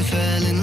I fell in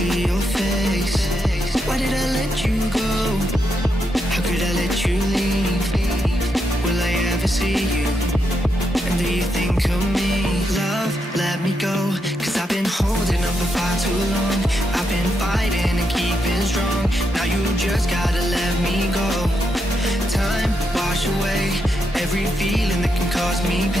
every feeling that can cause me pain.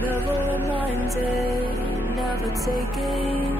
Never reminded, never taking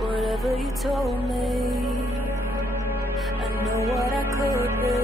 whatever you told me. I know what I could be.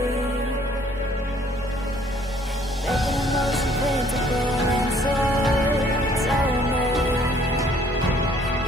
Making emotion paintable inside. Tell me,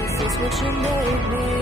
is this what you made me?